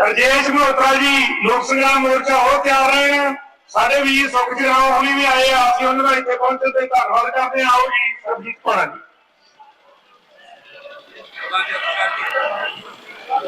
ਰਜੇਸ਼ ਮਹੋਤਰਾ ਜੀ, ਲੋਕ ਸੰਗਰਾਮ ਮੋਰਚਾ ਹੋ ਤਿਆਰ ਰਹੇ ਆ ਸਾਡੇ ਵੀਰ ਸੁਖਜੀਤ ਰਾਓ ਹੁਣੀ ਵੀ ਆਏ ਆ, ਅਸੀਂ ਉਹਨਾਂ ਦਾ ਇੱਥੇ ਪਹੁੰਚਣ ਤੇ ਧੰਨਵਾਦ ਕਰਦੇ ਹਾਂ। ਆਓ ਜੀ ਸਰਜੀਤ ਭਾਣਾ ਜੀ।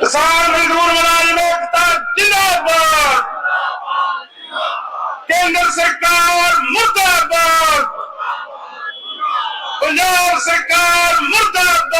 ਕਿਸਾਨ ਮਜ਼ਦੂਰ ਮੁਲਾਜ਼ਮ ਏਕਤਾ ਜਿੰਦਾਬਾਦ। ਕੇਂਦਰ ਸਰਕਾਰ ਮੁਰਦਾਬਾਦ। ਪੰਜਾਬ ਸਰਕਾਰ ਮੁਰਦਾਬਾਦ।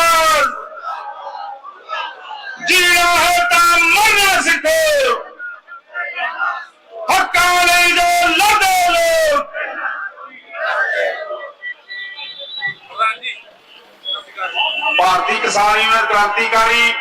ਭਾਰਤੀ ਕਿਸਾਨ ਯੂਨੀਅਨ ਕ੍ਰਾਂਤੀਕਾਰੀ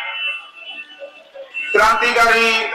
ਕ੍ਰਾਂਤੀਕਾਰੀ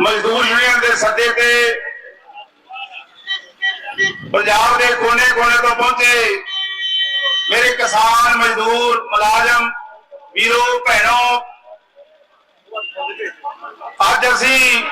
ਮਜ਼ਦੂਰ ਯੂਨੀਅਨ ਦੇ ਸੱਦੇ ਤੇ ਪੰਜਾਬ ਦੇ ਕੋਨੇ-ਕੋਨੇ ਤੋਂ ਪਹੁੰਚੇ ਮੇਰੇ ਕਿਸਾਨ ਮਜ਼ਦੂਰ ਮੁਲਾਜ਼ਮ, ਵੀਰੋ, ਭੈਣੋ। ਅੱਜ ਅਸੀਂ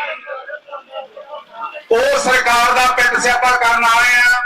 ਉਹ ਸਰਕਾਰ ਦਾ ਪਿੱਟ ਸਿਆਪਾ ਕਰਨ ਆਏ ਆ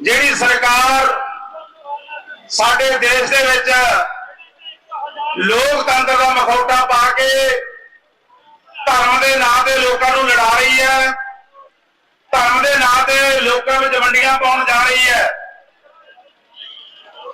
ਜਿਹੜੀ ਸਰਕਾਰ ਸਾਡੇ ਦੇਸ਼ ਦੇ ਵਿੱਚ ਲੋਕਤੰਤਰ ਦਾ ਮਖੌਟਾ ਪਾ ਕੇ ਧਰਮ ਦੇ ਨਾਂ ਤੇ ਲੋਕਾਂ ਨੂੰ ਲੜਾ ਰਹੀ ਹੈ। ਧਰਮ ਦੇ ਨਾਂ ਤੇ ਲੋਕਾਂ ਵਿੱਚ ਵੰਡੀਆਂ ਪਾਉਣ ਜਾ ਰਹੀ ਹੈ।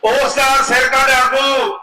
ਉਸ ਦਾ ਦੇ ਆਗੂ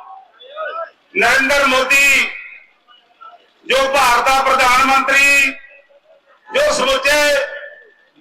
ਨਰਿੰਦਰ ਮੋਦੀ, ਜੋ ਭਾਰਤ ਦਾ ਪ੍ਰਧਾਨ ਮੰਤਰੀ, ਜੋ ਸਮੁੱਚੇ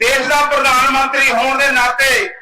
ਦੇਸ਼ ਦਾ ਪ੍ਰਧਾਨ ਮੰਤਰੀ ਹੋਣ ਦੇ ਨਾਤੇ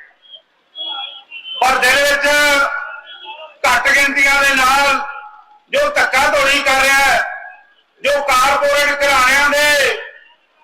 ਪਰ ਦਿਲ ਵਿੱਚ ਘੱਟ ਗਿਣਤੀਆਂ ਦੇ ਨਾਲ ਜੋ ਧੱਕਾ ਧੋਣੀ ਕਰ ਰਿਹਾ ਹੈ, ਜੋ ਕਾਰਪੋਰੇਟ ਘਰਾਣਿਆਂ ਦੇ,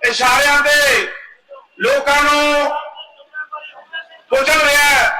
ਇਸ਼ਾਰਿਆਂ ਤੇ ਲੋਕਾਂ ਨੂੰ ਕੁਚਲ ਰਿਹਾ ਹੈ,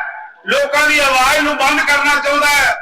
ਲੋਕਾਂ ਦੀ ਆਵਾਜ਼ ਨੂੰ ਬੰਦ ਕਰਨਾ ਚਾਹੁੰਦਾ ਹੈ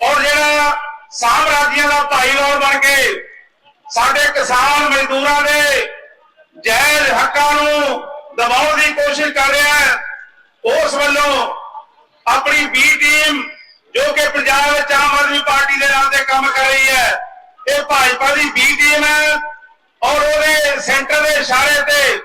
ਔਰ ਜਿਹੜਾ ਸਾਮਰਾਜੀਆਂ ਦਾ ਭਾਈਵਾਲ ਬਣ ਕੇ ਸਾਡੇ ਕਿਸਾਨ ਮਜ਼ਦੂਰਾਂ ਦੇ ਜਾਇਜ਼ ਹੱਕਾਂ ਨੂੰ ਦਬਾਉਣ ਦੀ ਕੋਸ਼ਿਸ਼ ਕਰ ਰਿਹਾ ਹੈ, ਉਸ ਵੱਲੋਂ ਆਪਣੀ ਬੀ ਟੀਮ ਜੋ ਕਿ ਪੰਜਾਬ ਵਿੱਚ ਆਮ ਆਦਮੀ ਪਾਰਟੀ ਦੇ ਨਾਮ ਤੇ ਕੰਮ ਕਰ ਰਹੀ ਹੈ। ਇਹ ਭਾਜਪਾ ਦੀ ਬੀ ਟੀਮ ਹੈ ਔਰ ਉਹਦੇ ਸੈਂਟਰ ਦੇ ਇਸ਼ਾਰੇ ਤੇ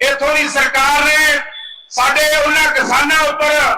ਇਥੋਂ ਦੀ ਸਰਕਾਰ ਨੇ ਸਾਡੇ ਉਹਨਾਂ ਕਿਸਾਨਾਂ ਉੱਪਰ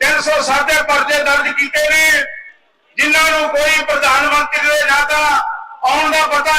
307 ਦੇ ਪਰਚੇ ਦਰਜ ਕੀਤੇ ਨੇ, ਜਿਨ੍ਹਾਂ ਨੂੰ ਕੋਈ ਪ੍ਰਧਾਨ ਮੰਤਰੀ ਦੇ ਨਾਂ ਦਾ ਆਉਣ ਦਾ ਪਤਾ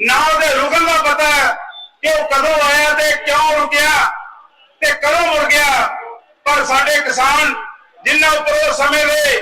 ਨਾ ਉਹਦੇ ਰੁਕਣ ਦਾ ਪਤਾ ਕਿ ਉਹ ਕਦੋਂ ਆਇਆ ਤੇ ਕਿਉਂ ਰੁਕਿਆ ਤੇ ਕਦੋਂ ਮੁੜ ਗਿਆ ਪਰ ਸਾਡੇ ਕਿਸਾਨ ਜਿਨ੍ਹਾਂ ਉੱਪਰ ਉਹ ਸਮੇਂ ਦੇ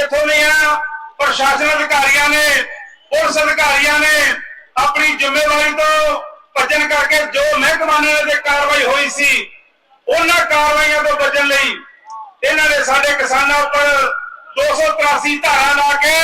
ਇਥੋਂ ਦੀਆਂ ਪ੍ਰਸ਼ਾਸਨ ਅਧਿਕਾਰੀਆਂ ਨੇ, ਪੁਲਿਸ ਅਧਿਕਾਰੀਆਂ ਨੇ ਆਪਣੀ ਜ਼ਿੰਮੇਵਾਰੀ ਤੋਂ ਭੱਜਣ ਕਰਕੇ ਜੋ ਮਹਿਕਮਾ ਨੇ ਕਾਰਵਾਈ ਹੋਈ ਸੀ, ਉਹਨਾਂ ਕਾਰਵਾਈਆਂ ਤੋਂ ਬਚਣ ਲਈ ਇਹਨਾਂ ਨੇ ਸਾਡੇ ਕਿਸਾਨਾਂ ਉੱਪਰ 283 ਧਾਰਾ ਲਾ ਕੇ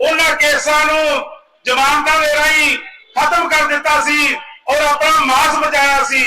ਉਹਨਾਂ ਕੇਸਾਂ ਨੂੰ ਜ਼ਮਾਨਤਾਂ ਦੇ ਰਾਹੀਂ ਖਤਮ ਕਰ ਦਿੱਤਾ ਸੀ ਔਰ ਆਪਣਾ ਮਾਸ ਬਚਾਇਆ ਸੀ।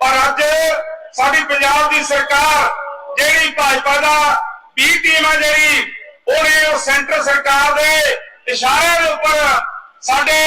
ਪਰ ਅੱਜ ਸਾਡੀ ਪੰਜਾਬ ਦੀ ਸਰਕਾਰ ਜਿਹੜੀ ਭਾਜਪਾ ਦਾ ਬੀ ਟੀਮ ਹੈ ਜਿਹੜੀ, ਉਹਨੇ ਉਹ ਸੈਂਟਰ ਸਰਕਾਰ ਦੇ ਇਸ਼ਾਰਿਆਂ ਦੇ ਉੱਪਰ ਸਾਡੇ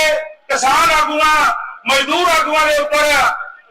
ਕਿਸਾਨ ਆਗੂਆਂ, ਮਜ਼ਦੂਰ ਆਗੂਆਂ ਦੇ ਉੱਪਰ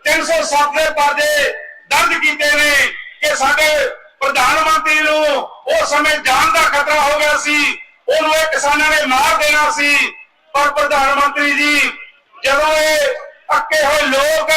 307 ਦੇ ਪਰਦੇ ਦਰਜ ਕੀਤੇ ਨੇ ਕਿ ਸਾਡੇ ਪ੍ਰਧਾਨ ਮੰਤਰੀ ਨੂੰ ਉਸ ਸਮੇਂ ਜਾਨ ਦਾ ਖਤਰਾ ਹੋ ਗਿਆ ਸੀ, ਉਹਨੂੰ ਇਹ ਕਿਸਾਨਾਂ ਨੇ ਮਾਰ ਦੇਣਾ ਸੀ। ਪਰ ਪ੍ਰਧਾਨ ਮੰਤਰੀ ਜੀ, ਜਦੋਂ ਇਹ ਅੱਕੇ ਹੋਏ ਲੋਕ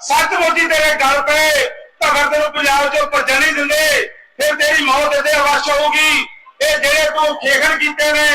ਸੱਚਮੁੱਚ ਤੇਰੇ ਗੱਲ ਪਏ ਤਾਂ ਫਿਰ ਤੈਨੂੰ ਪੰਜਾਬ ਚੋਂ ਭੱਜਣ ਨਹੀਂ ਦਿੰਦੇ। ਫਿਰ ਤੇਰੀ ਮੌਤ ਇੱਥੇ ਅਵਸ਼ ਹੋਊਗੀ। ਇਹ ਜਿਹੜੇ ਤੂੰ ਖੇਖਣ ਕੀਤੇ ਨੇ,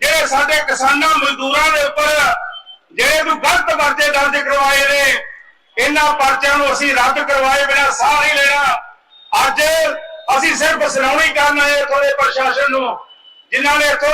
ਜਿਹੜੇ ਸਾਡੇ ਕਿਸਾਨਾਂ ਮਜ਼ਦੂਰਾਂ ਦੇ ਉੱਪਰ, ਜਿਹੜੇ ਤੂੰ ਗਲਤ ਪਰਚੇ ਦਰਜ ਕਰਵਾਏ ਨੇ, ਇਹਨਾਂ ਪਰਚਿਆਂ ਨੂੰ ਅਸੀਂ ਰੱਦ ਕਰਵਾਏ ਬਿਨਾਂ ਸਾਹ ਨਹੀਂ ਲੈਣਾ। ਅੱਜ ਅਸੀਂ ਸਿਰਫ ਸੁਣਾਉਣੀ ਕਰਨ ਆਏ ਇੱਥੋਂ ਦੇ ਪ੍ਰਸ਼ਾਸਨ ਨੂੰ, ਜਿਨ੍ਹਾਂ ਨੇ ਇੱਥੋਂ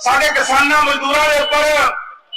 ਸਾਡੇ ਕਿਸਾਨਾਂ ਮਜ਼ਦੂਰਾਂ ਦੇ ਉੱਪਰ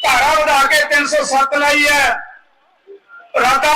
ਧਾਰਾ ਵਧਾ ਕੇ 307 ਲਾਈ ਹੈ। ਰਾਤਾ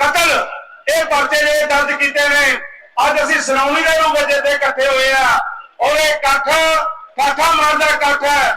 ਕਤਲ ਇਹ ਪਰਚੇ ਜਿਹੜੇ ਦਰਜ ਕੀਤੇ ਨੇ, ਅੱਜ ਅਸੀਂ ਸੁਣਾਉਣੀ ਦੇ ਨੂੰ ਵਜੇ ਤੇ ਇਕੱਠੇ ਹੋਏ ਆ। ਔਰ ਇਹ ਇਕੱਠ ਕਾਠਾ ਮਾਰਦਾ ਇਕੱਠ ਹੈ।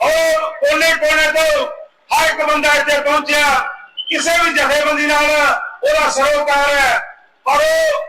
ਔਰ ਕੋਨੇ ਕੋਨੇ ਤੋਂ ਹਰ ਇੱਕ ਬੰਦਾ ਇੱਥੇ ਪਹੁੰਚਿਆ। ਕਿਸੇ ਵੀ ਜਥੇਬੰਦੀ ਨਾਲ ਉਹਦਾ ਸਰੋਕਾਰ ਹੈ। ਪਰ ਉਹ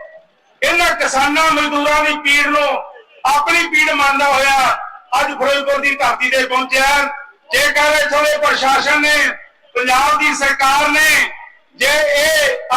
ਇਹਨਾਂ ਕਿਸਾਨਾਂ ਮਜ਼ਦੂਰਾਂ ਦੀ ਪੀੜ ਨੂੰ ਆਪਣੀ ਪੀੜ ਮੰਨਦਾ ਹੋਇਆ ਅੱਜ ਫਿਰੋਜ਼ਪੁਰ ਦੀ ਧਰਤੀ ਤੇ ਪਹੁੰਚਿਆ ਜੇਕਰ ਇਥੋਂ ਦੇ ਪ੍ਰਸ਼ਾਸਨ ਨੇ, ਪੰਜਾਬ ਦੀ ਸਰਕਾਰ ਨੇ ਜੇ ਇਹ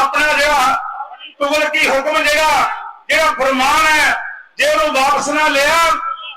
ਤੁਗਲਕੀ ਹੁਕਮ ਜਿਹੜਾ ਜਿਹੜਾ ਫਰਮਾਨ ਹੈ, ਜੇ ਉਹਨੂੰ ਵਾਪਸ ਨਾ ਲਿਆ,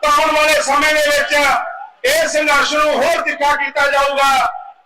ਤਾਂ ਆਉਣ ਵਾਲੇ ਸਮੇਂ ਦੇ ਵਿੱਚ ਇਹ ਸੰਘਰਸ਼ ਨੂੰ ਹੋਰ ਤਿੱਖਾ ਕੀਤਾ ਜਾਊਗਾ।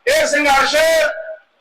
ਇਹ ਸੰਘਰਸ਼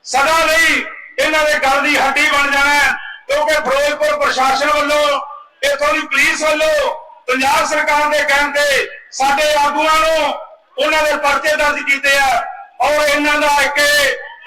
ਸਦਾ ਲਈ ਇਹਨਾਂ ਦੇ ਗੱਲ ਦੀ ਹੱਡੀ ਬਣ ਜਾਣਾ ਕਿਉਂਕਿ ਫਿਰੋਜ਼ਪੁਰ ਪ੍ਰਸ਼ਾਸਨ ਵੱਲੋਂ, ਇਥੋਂ ਦੀ ਪੁਲਿਸ ਵੱਲੋਂ ਪੰਜਾਬ ਸਰਕਾਰ ਦੇ ਕਹਿਣ ਤੇ ਸਾਡੇ ਆਗੂਆਂ ਨੂੰ ਉਹਨਾਂ ਦੇ ਪਰਚੇ ਦਰਜ ਕੀਤੇ ਆ। ਔਰ ਇਹਨਾਂ ਦਾ ਇੱਕ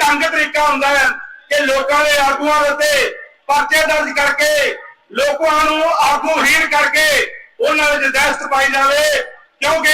ਢੰਗ ਤਰੀਕਾ ਹੁੰਦਾ ਹੈ ਕਿ ਲੋਕਾਂ ਦੇ ਆਗੂਆਂ ਦੇ ਉੱਤੇ ਪਰਚੇ ਦਰਜ ਕਰਕੇ ਲੋਕਾਂ ਨੂੰ ਆਗੂ ਹੀਰ ਕਰਕੇ ਉਹਨਾਂ ਵਿੱਚ ਦਹਿਸ਼ਤ ਪਾਈ ਜਾਵੇ, ਕਿਉਂਕਿ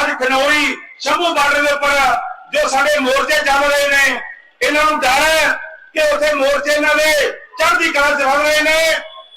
ਅੱਜ ਖਨੌਰੀ ਸ਼ੰਭੂ ਬਾਰਡਰ ਦੇ ਉੱਪਰ ਜੋ ਸਾਡੇ ਮੋਰਚੇ ਚੱਲ ਰਹੇ ਨੇ, ਇਹਨਾਂ ਨੂੰ ਡਰ ਹੈ ਕਿ ਉੱਥੇ ਮੋਰਚੇ ਇਹਨਾਂ ਦੇ ਚੜ੍ਹਦੀ ਕਲਾ ਚ ਵੱਧ ਰਹੇ ਨੇ।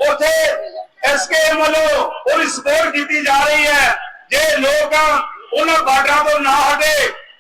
ਉੱਥੇ ਐਸਕੇਐਮ ਵੱਲੋਂ ਉਹਦੀ ਸਪੋਰਟ ਕੀਤੀ ਜਾ ਰਹੀ ਹੈ। ਜੇ ਲੋਕ ਉਹਨਾਂ ਬਾਰਡਰਾਂ ਤੋਂ ਨਾ ਹਟੇ,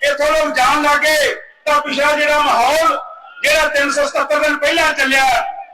ਇੱਥੋਂ ਲੋਕ ਜਾਣ ਲੱਗੇ, ਤਾਂ ਪਿਛਲਾ ਜਿਹੜਾ ਮਾਹੌਲ, ਜਿਹੜਾ 377 ਦਿਨ ਪਹਿਲਾਂ ਚੱਲਿਆ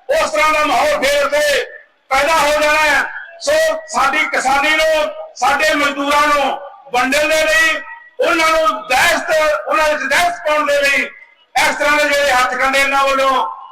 ਉਸ ਤਰ੍ਹਾਂ ਦਾ ਮਾਹੌਲ ਫੇਰ ਉੱਥੇ ਪੈਦਾ ਹੋ ਜਾਣਾ ਹੈ। ਸੋ ਸਾਡੀ ਕਿਸਾਨੀ ਨੂੰ, ਸਾਡੇ ਮਜ਼ਦੂਰਾਂ ਨੂੰ ਵੰਡਣ ਦੇ ਲਈ, ਉਹਨਾਂ ਨੂੰ ਦਹਿਸ਼ਤ, ਉਹਨਾਂ ਵਿੱਚ ਦਹਿਸ਼ਤ ਪਾਉਣ ਦੇ ਲਈ ਇਸ ਤਰ੍ਹਾਂ ਦੇ ਜਿਹੜੇ ਹੱਥ ਕੰਡੇ ਇਹਨਾਂ ਵੱਲੋਂ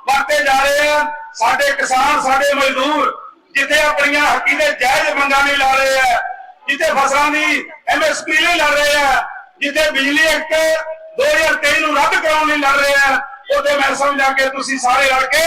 ਵਰਤੇ ਜਾ ਰਹੇ ਆ। ਸਾਡੇ ਕਿਸਾਨ, ਸਾਡੇ ਮਜ਼ਦੂਰ ਜਿੱਥੇ ਆਪਣੀਆਂ ਹੱਕੀ ਦੇ ਜਾਇਜ਼ ਮੰਗਾਂ ਨਹੀਂ ਲਾ ਰਹੇ ਆ, ਜਿੱਥੇ ਫਸਲਾਂ ਦੀ ਐਮਐਸਪੀ ਲਈ ਲੜ ਰਹੇ ਆ, ਜਿੱਥੇ ਬਿਜਲੀ ਐਕਟ 2023 ਨੂੰ ਰੱਦ ਕਰਾਉਣ ਲਈ ਲੜ ਰਹੇ ਆ, ਉੱਥੇ ਮੈਂ ਸਮਝਾਂ ਕਿ ਤੁਸੀਂ ਸਾਰੇ ਰਲ ਕੇ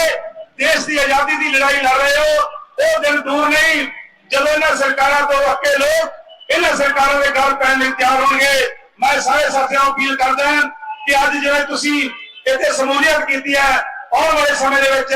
ਦੇਸ਼ ਦੀ ਆਜ਼ਾਦੀ ਦੀ ਲੜਾਈ ਲੜ ਰਹੇ ਹੋ, ਉਹ ਦਿਨ ਦੂਰ ਨਹੀਂ। ਜਦੋਂ ਇਹਨਾਂ ਸਰਕਾਰਾਂ ਤੋਂ ਅੱਕੇ ਲੋਕ ਇਹਨਾਂ ਸਰਕਾਰਾਂ ਦੇ ਗੱਲ ਪੈਣ ਲਈ ਤਿਆਰ ਹੋਣਗੇ, ਮੈਂ ਸਾਰੇ ਸਾਥੀਆਂ ਨੂੰ ਅਪੀਲ ਕਰਦਾ ਹਾਂ ਕਿ ਅੱਜ ਜਿਵੇਂ ਤੁਸੀਂ ਇੱਥੇ ਸਮੂਲੀਅਤ ਕੀਤੀ ਹੈ, ਆਉਣ ਵਾਲੇ ਸਮੇਂ ਦੇ ਵਿੱਚ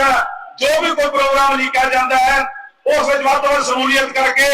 ਜੋ ਵੀ ਕੋਈ ਪ੍ਰੋਗਰਾਮ ਲਿਖਿਆ ਜਾਂਦਾ ਹੈ, ਉਸ ਵਿੱਚ ਵੱਧ ਤੋਂ ਵੱਧ ਸਮੂਲੀਅਤ ਕਰਕੇ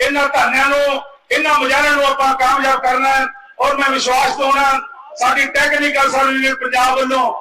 ਇਹਨਾਂ ਧਰਨਿਆਂ ਨੂੰ, ਇਹਨਾਂ ਮੁਜ਼ਾਹਰਿਆਂ ਨੂੰ ਆਪਾਂ ਕਾਮਯਾਬ ਕਰਨਾ ਹੈ। ਔਰ ਮੈਂ ਵਿਸ਼ਵਾਸ ਦਵਾਉਣਾ, ਸਾਡੀ ਟੈਕਨੀਕਲ ਸਰਵਿਸ ਪੰਜਾਬ ਵੱਲੋਂ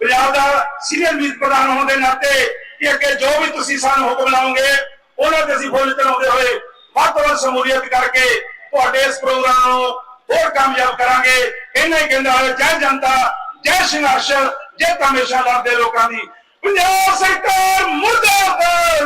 ਪੰਜਾਬ ਦਾ ਸੀਨੀਅਰ ਮੀਤ ਪ੍ਰਧਾਨ ਹੋਣ ਦੇ ਨਾਤੇ ਕਿ ਅੱਗੇ ਜੋ ਵੀ ਤੁਸੀਂ ਸਾਨੂੰ ਹੁਕਮ ਲਾਓਗੇ ਉਹਨਾਂ ਤੇ ਅਸੀਂ ਫੁੱਲ ਚਲਾਉਂਦੇ ਹੋਏ ਵੱਧ ਤੋਂ ਵੱਧ ਸਮੂਲੀਅਤ ਕਰਕੇ ਤੁਹਾਡੇ ਇਸ ਪ੍ਰੋਗਰਾਮ ਨੂੰ ਹੋਰ ਕਾਮਯਾਬ ਕਰਾਂਗੇ। ਇਹਨਾਂ ਹੀ ਕਹਿੰਦਾ ਹੋਇਆ, ਜੈ ਜਨਤਾ, ਜੈ ਸੰਘਰਸ਼, ਜੈ ਤਮੇਸ਼ਾ ਲੜਦੇ ਲੋਕਾਂ ਦੀ। ਪੰਜਾਬ ਸਰਕਾਰ ਮੁਰਦਾਬਾਦ!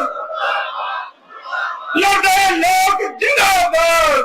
ਲੜਦੇ ਲੋਕ ਜਿੰਦਾਬਾਦ!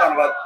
ਧੰਨਵਾਦ।